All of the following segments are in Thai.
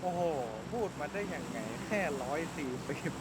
โอ้โห พูดมาได้ยังไง แค่ร้อยสี่สิบ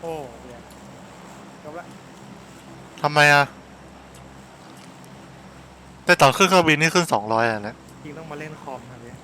โอ้เนี่ยจบละทำไมอะ แต่ตอนขึ้นเครื่องบินนี่ขึ้นสองร้อยอะนะจริงต้องมาเล่นคอมนะเนี่ย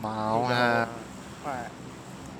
เมาส์ฮะว่า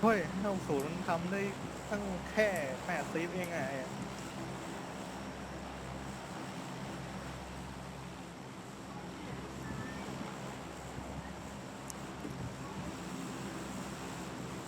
เฮ้ยห้าศูนย์มันทำได้ตั้งแค่แปดซีฟเองไง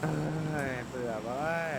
เอ้ยเบื่อเว้ย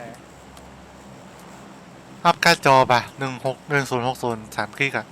อัพการ์ดจอป่ะหนึ่งหกหนึ่งศูนย์หกศูนย์สามกิกอะ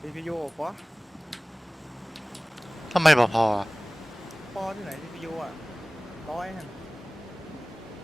CPU ปะทำไมบ่พออะพอที่ไหน CPU อะร้อยฮะ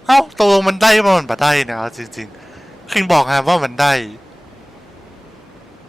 เอ้าตกลงมันได้บ่มันบ่ได้เนี่ยเอาจริงๆคิงบอกฮะว่ามันได้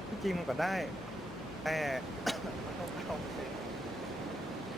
ที่จริงมันก็ได้ แต่ มันต้องเข้าเซ็น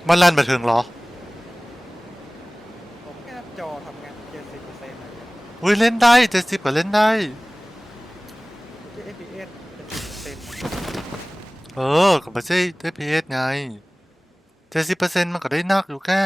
มันลั่นไปถึงเหรอผมแค่ จอทำงานเจ็ดสิบเปอร์เซ็นต์อะไรเงี้ยอุ้ยเล่นได้เจ็ดสิบก็เล่นได้ ที่ FPS เจ็ดสิบเปอร์เซ็นต์เออก็ไม่ใช่ FPS ไงเจ็ดสิบเปอร์เซ็นต์มันก็ได้นักอยู่แค่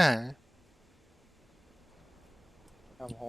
โอ้โห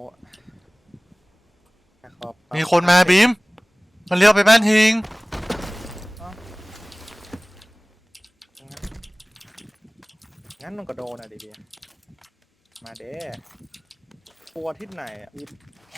ขอบมีคนมาบีม มันเลี้ยวไปบ้านฮิง งั้นมันก็โดนอะดิเดียมาเด้ ตัวที่ไหนอะมี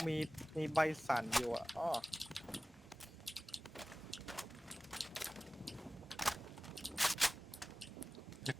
มีมีใบสั่นอยู่อะอ๋อ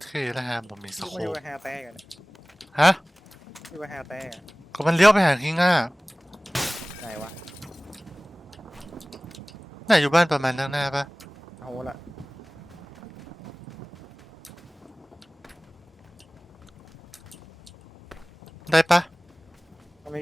เท่แล้วฮะผมมีสที่โคมาอยู่ปกับแฮร์แต้กันเนี่ยฮะ อยู่กับแฮร์แต้อะก็มันเลี้ยวไปหาฮิงอะไหนวะไหนอยู่บ้านประมาณข้างหน้าปะเอาละได้ปะ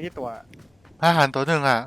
มันมีที่ตัวอะอาหารตัวหนึ่งอะ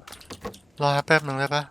รอแป๊บหนึ่งได้ปะ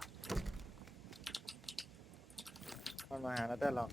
มันมาหาแล้วแต่เรา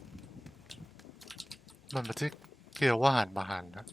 มันมาที่เกี่ยวว่าอาหารบาหารนะ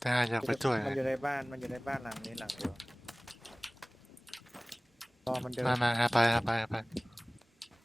แต่อาอยากไปช่วยมันไงอยู่ในบ้านมันอยู่ในบ้านหลังนี้หลังเดียวรอมันเดินมามาหาไปหาไปหาไป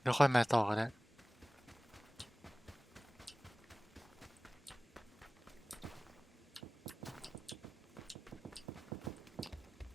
เดี๋ยวค่อยมาต่อกันนะ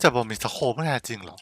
จะบอกมีสโคปไม่แน่จริงเหรอ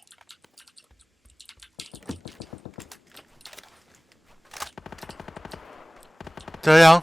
เจอยัง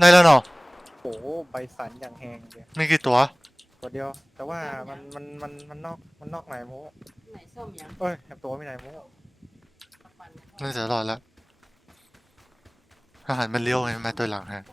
ได้แล้วเนาะโอ้โหใบสันอย่างแหงเลยมีกี่ตัว ตัวเดียว แต่ว่ามันมันมันมันนอกมันนอกไหนโมไหนส้มยังเอ้ยแอบตัวไม่ไหนโมปันน่าจะรอดแล้วอาหารมันเลี้ยวไงมาตัวหลังฮะ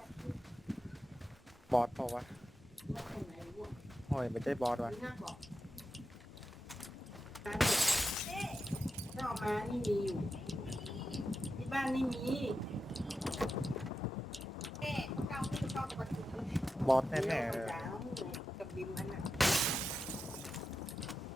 บอสเปล่าวะโอ้ยไม่ใช่บอสวะ ถ้าออกมานี่มีอยู่ ที่บ้านนี่มีบอสแน่ๆเลยกับบิมอันน่ะ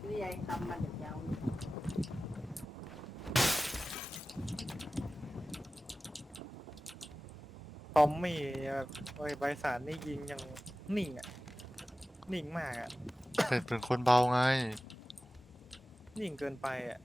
นี่ยายทำมาเดี๋ยวยาวตอมมี่แบบโอ้ยใบสันนี่ยิงยังนิ่งอะ นิ่งมากอะ เป็นเป็นคนเบาไง นิ่งเกินไปอะ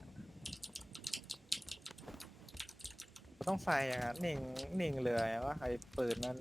ต้องใส่อย่างนั้นนิ่งนิ่งเลยว่าไอ้ปืนมัน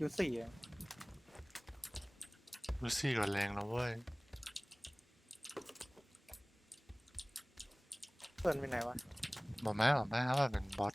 ยูสี่อะลูซี่ก็แรงนะเว้ยเปิดไปไหนวะบอกแม่บอกแม่ว่าเป็นบอส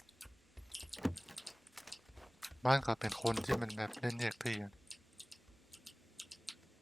บ้านก็เป็นคนที่มันแบบเล่นแยกที่อะ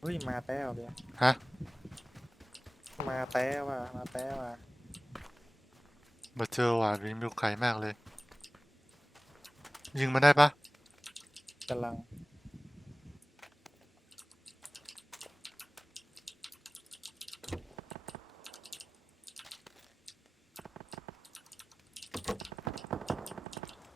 เฮ้ยมาแต้วเบียฮะ มาแต้วว่ะมาแต้วว่ะมาเจอว่ะวิมอยู่ไกลมากเลย ยิงมันได้ปะกำลัง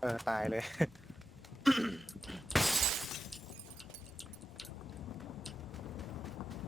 เออ ตายเลย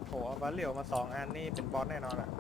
โหเอาบัลเหลียวมาสองอันนี่เป็นบอสแน่นอนอะ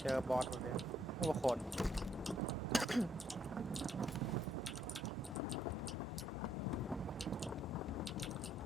เจอบอสหมดเลยพวกคน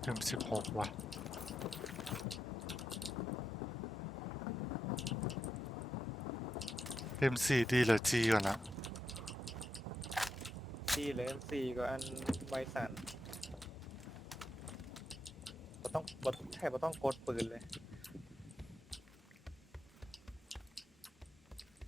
เอ็มสิบหกว่ะเอ็มสี่ดีหรือจีก่อนนะ ดีดีเลย M4 กับอันไวสันเราต้อง เราแทบเราต้องกดปืนเลย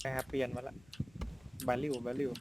แอบเปลี่ยนมาละบาลิวบาลิว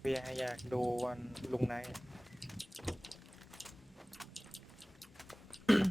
เบียร์อยากดูวันลุงไนท์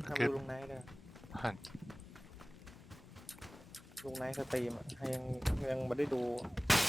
ทำดูลุงไนท์เลยหัน ลุงไนท์สตรีมอะยังยังไม่ได้ดู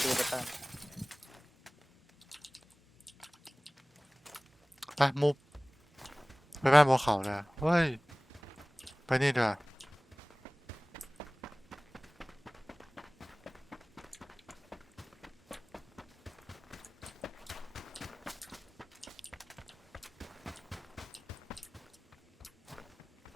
ดูไปตันไปมุบไปบ้านบนเขาเลยเฮ้ย ไปนี่ดีกว่า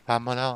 ตามมาแล้ว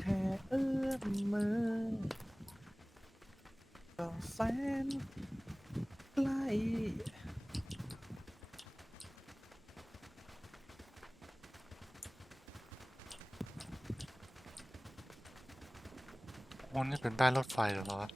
แค่เอื้อมมือก็แสนใกล้ มันนี่เป็นบ้านรถไฟเหรอวะ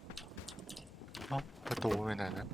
เอ้าประตูไปไหนแล้ว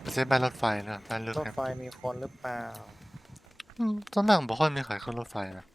ไม่ใช่บ้านรถไฟนะบ้านเลือกรถแคมไฟมีคนหรือเปล่า อืมตอนนั่งบอกค่อยมีใครขึ้นรถไฟนะ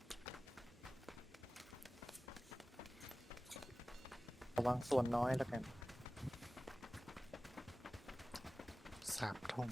ระวังส่วนน้อยแล้วกัน สามทุ่ม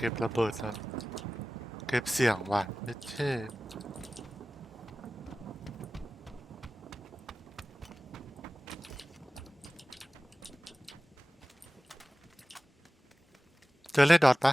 เก็บระเบิดครับเก็บเสียงว่ะเอเช่เจอเลดดอทปะ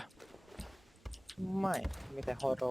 ไม่ มีแต่ฮอโร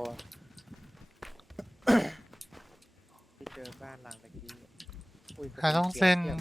ที่เจอบ้านหลังตะกี้อุ้ยหาต้องสียเส้นทียบ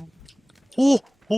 อู้หู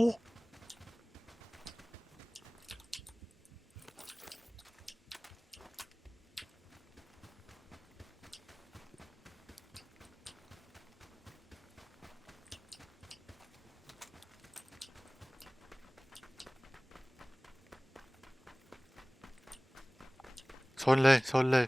เลยชนเลย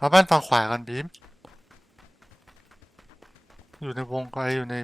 มาบ้านฝั่งขวากันบีม อยู่ในวงไกลอยู่ใน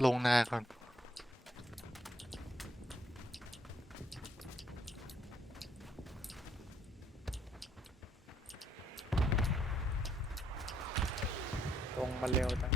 โรงนาก่อนลงมาเร็วจัง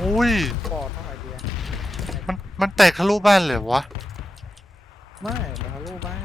อุ้ ยบอดเท่าไหร่เดียมัน มันแตกทะลุบ้านเลยเหรอวะ ไม่มาทะลุบ้าน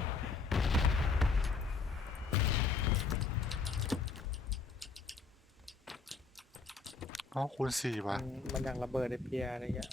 เอ้าคูณสี่มัวะนมันอย่างระเบิดไอเปียอะไรเงี้ย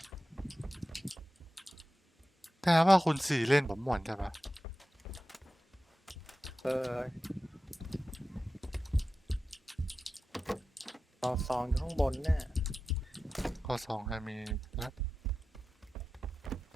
แต่ว่าคูณสี่เล่นผมหมวนใช่ปะเออต่อสองอยู่ข้างบนเนี่ย ข้อสองมีแล้ว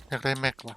อยากได้แม็กวะ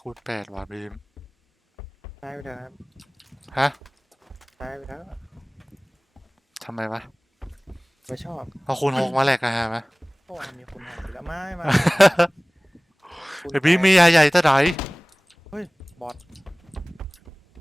คูณแปดว่ะบีมใช้ไปเถอะครับฮะใช้ไปเถอะทำไมวะไม่ชอบเอาคูณหกมาแลกกันฮะไหมโอ้มีคุณหาอยู่แล้วไม่ไม่ไอบีมมียาใหญ่ตะไดบอท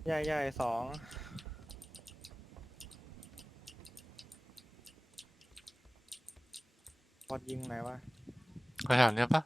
ใหญ่ใหญ่ๆสอง บอทยิงไหนวะแถวๆเนี้ยปะ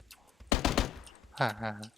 ฮ่าฮ่าฮ่า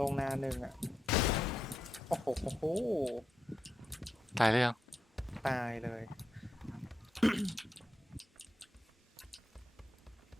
ลงนาหนึ่งอะ โอ้โหโอ้โหตายหรือยังตตายเลย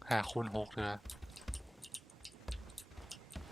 หหาคูณหกเลย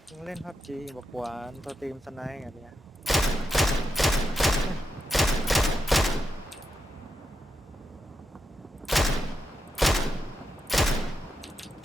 มึงเล่นพับจีบอกหวานสตรีมสไนด์ไงเนี่ย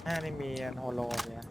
หน้านี่มีอันโฮโลเนี่ย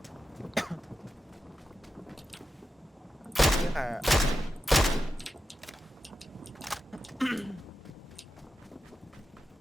นี่ค่ะ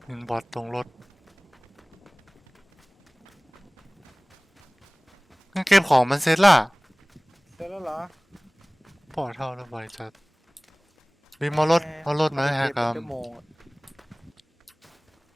มินบอดตรงรถงั้นเกมของมันเซ็ตล่ะเสร็จแล้วเหรอปอดเท่าแล้วบริจัดมีมารถเอารถมาให้ฮะครับชั่วโมง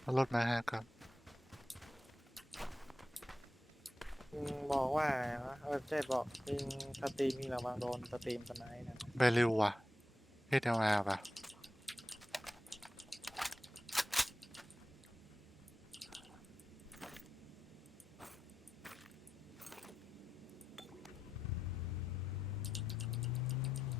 เอารถมาให้ครับ อืมบอกว่าไงวะเออใช่บอกยิงสตรีมมีระวังโดนสตรีมสไนด์นะไปเร็วว่ะเฮ็ดเอาอาป่ะ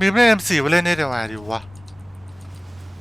มีไม่เอ็มสี่ไปเล่นเฮ็ดเอาอาดิวะ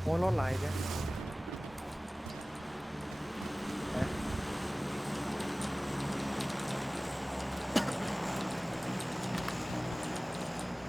โอ้รถไหลเนี่ยนะ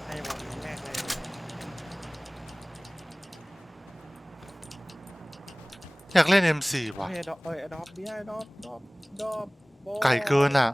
ให้บอกแม่งเลย อยากเล่นเอ็มสี่ว่ะเฮ้ยดอกเอ้ยดอกเบี้ยดอกดอกดอกโบ้ไก่เกินอะ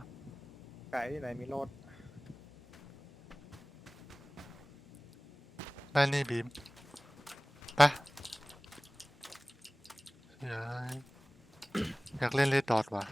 ไก่ที่ไหนมีรถบ้านนี่บีมไปะอยากอยากเล่นเลดดอทว่ะ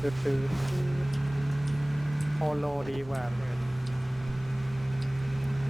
ตื่นตื่นโฮโลดีกว่าเลย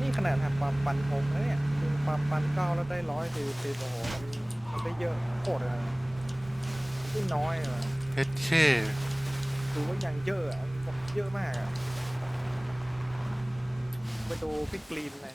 นี่ขนาดหักความปันหกนะเนี่ยคือความปันเก้าแล้วได้ร้อยสี่สิบโอ้โหมันมันได้เยอะโคตรเลยนะที่น้อยเลยเอชเคดูว่ายังเยอะอะบอกเยอะมากอะไปดูพี่กรีนเลย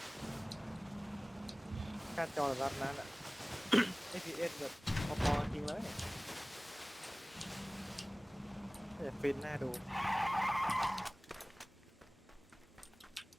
การจอระดับนั้นอะ APS แบบพอๆจริงเลยแต่ฟินน่าดู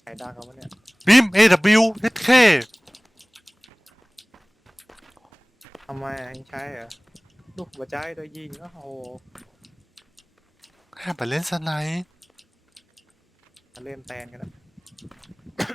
ไข่ดาวเขาวะเนี่ย บีม AW เอชเคทำไมอะยังใช้เหรอลูกหัวใจโดยยิงโอ้โหแค่ไปเล่นสไนป์มาเล่นแตนกันนะ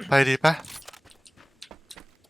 ไปดีปะ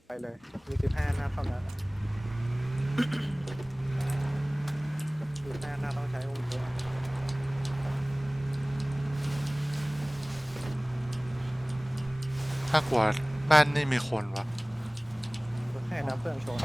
ไปเลย มีสิบห้านัดเท่านั้นสิบห้านัดต้องใช้วงเดียว ถ้ากว่าบ้านนี่มีคนวะแค่นับเครื่องชน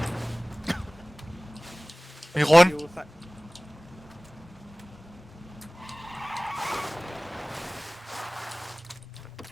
มีคนวิวสัตว์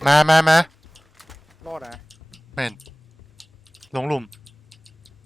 มามามารอดอะเม่นลงหลุม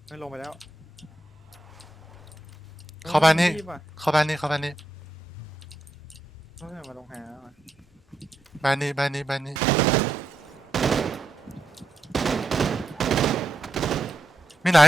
ไม่ลงไปแล้วเข้าบ้านนี่ รีบอะเข้าบ้านนี้เข้าบ้านนี้เฮ้ยมาลงหาว่ะบ้านนี้บ้านนี้บ้านนี้ มีไหน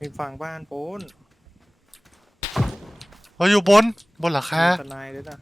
มีฝั่งบ้านปูนเราอยู่บน บนหลังคามีทนายด้วยนะ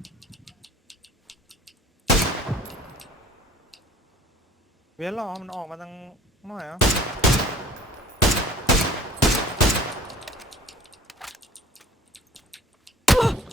เวียนรอมันออกมาตั้งหน่อยอะ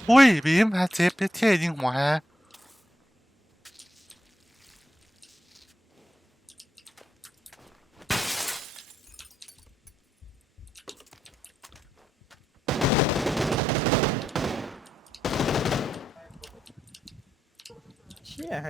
อุ้ยบีมฮาเจ็บเท่ๆยิงหัวฮะ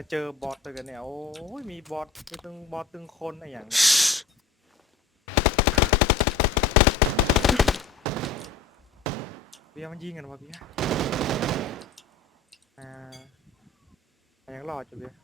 เจอบอทเลยกันเนี่ย โอ้ย มีบอทตึงบอทตึงคนอะไรอย่างเงี้ยเบียร์มันยิงกันวะเบียร์อ่ามันยังรอดอยู่เบียร์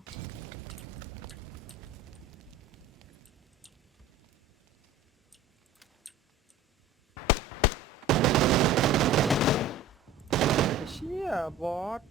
ไอ้เชี่ยบอส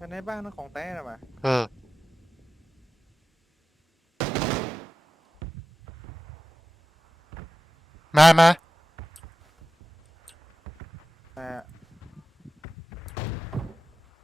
มันในบ้านของแต้หรอวะเออ มามา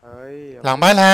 เฮ้ยหลังบ้านแฮ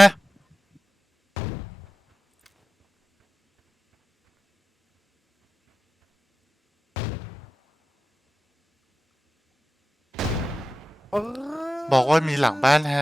บอกว่ามีหลังบ้านแฮ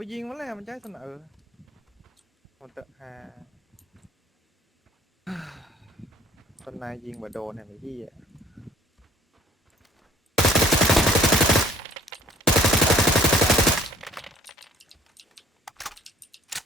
ไปยิงมันแหละมันจะให้สนเออมันเตอะฮาตอนนายยิงมาโดนเห็นไหมพี่อะ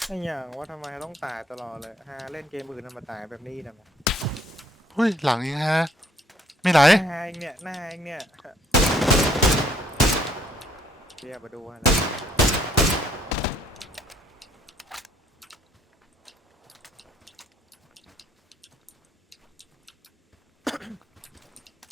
ไอ้อย่างว่าทำไมต้องตายตลอดเลยฮาเล่นเกมอื่นทำไมาตายแบบนี้นะมั้เฮ้ย หลังยิงฮะมีไหนหน้าเองเนี่ยหน้าเองเนี่ยเรียกมาดูฮะ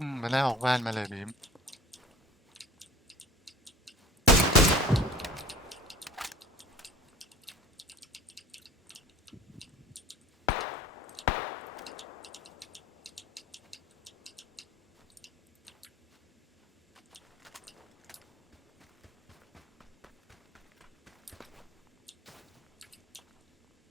อืมมั นน่าออกบ้านมาเลยบีม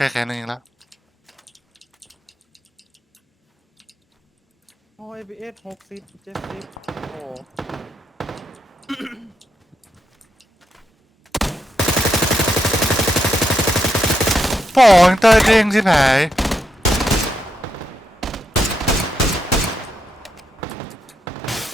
แค่แค่นึงเองละโอ้ยพีเอสหกสิบเจ็ดสิบโอ้ปองเตอร์เด้งสิไหน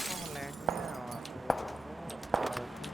ก็มันแรงแน่อะ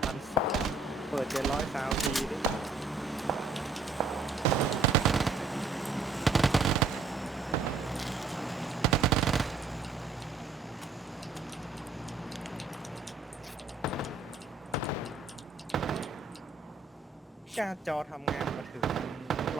พันสองเปิดเจ็ดร้อยสาวทีดิการจอทำงานมาถึง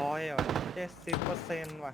ร้อยอะเจ็ดสิบเปอร์เซ็นต์ว่ะ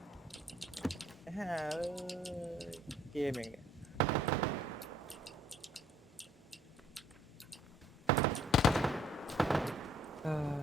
ฮ่าเอ้ยเกมอย่างเนี้ย เออ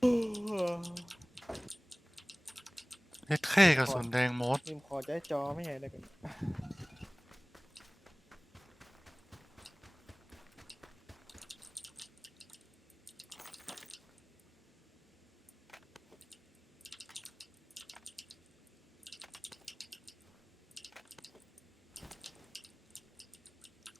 เออ เฮ็ดเข้กระสุนแดงมดริมขอใจจอไม่ใช่ได้กัน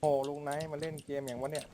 โอ้ลุงไนท์มาเล่นเกมอย่างวะเนี่ย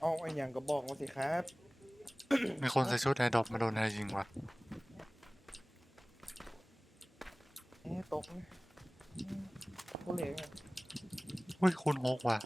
เอา เอาไอ้อย่างก็บอกมาสิครับ มีคนใส่ชุดไอดอปมาโดนไฮยิงว่ะเอ๊ะตกนะอืมกูเหลงอะอุ้ยคุณโฮกว่ะ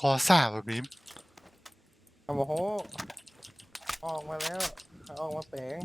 คอซ่าว่ะบีมเอาบอกโหออกมาแล้วออกมาแปลง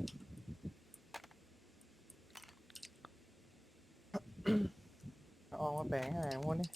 ออกมา แปลงหายหมดนี่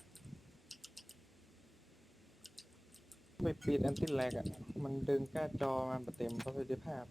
ไปปิดอันติดแลกอะมันดึงก้าจอมาเต็มประสิทธิภาพ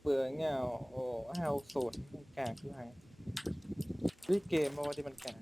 เปลืองเงาโอ้ห้าศูนย์มันกากคือไงวิเกมมาวันที่มันกาก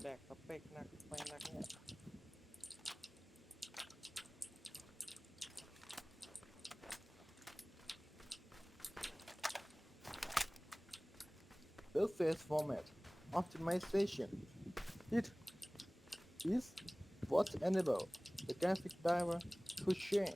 แบกสเปกหนักไปหนักเนี่ย surface format optimization. It is what enable the graphic driver pushing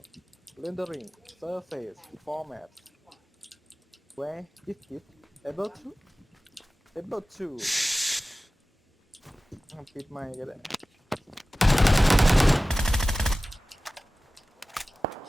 rendering surface format where is it able to able to ปิดไมค์ก็ได้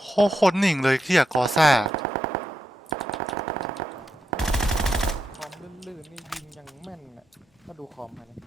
โคตรคนหนิ่งเลยที่อยากกอซ่า คอมลื่นๆนี่ยิงยังแม่นอะมาดูคอมมาเนี่ย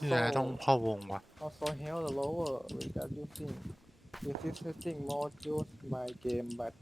เอาเชี่ยต้องเข้าวงว่ะ also held the lower without using existing modules my game but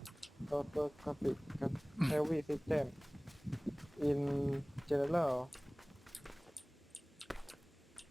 total graphic heavy system in general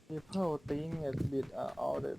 people think a bit are all the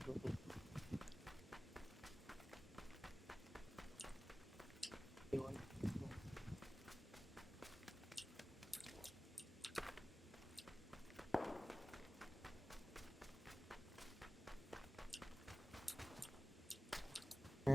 แหม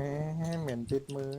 เหม็น ติดมือ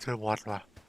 เจอบอสว่ะ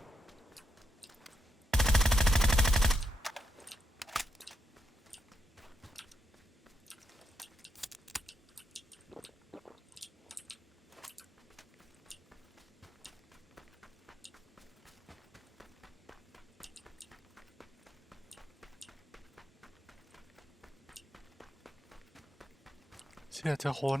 เชี่ยเจอคน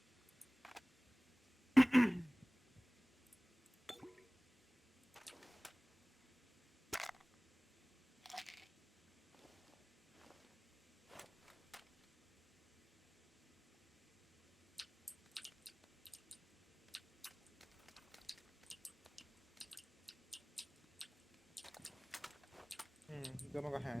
อืม เดี๋ยวมันก็หาย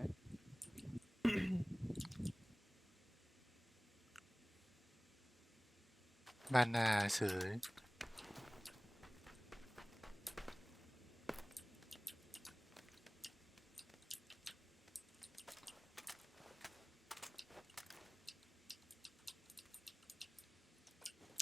บ้านนาเฉย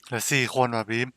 เหลือสี่คนว่ะบีม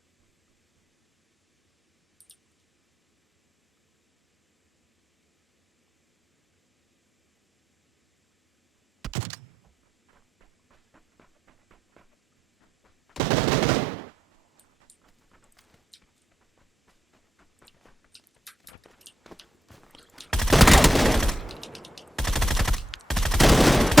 โ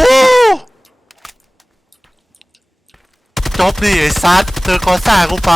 อ้จ บดิไอ้ซัดเจอกอซ่ากูไป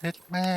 เฮ็ดแม่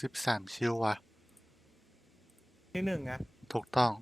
สิบสามคิววะที่หนึ่งอะถูกต้อง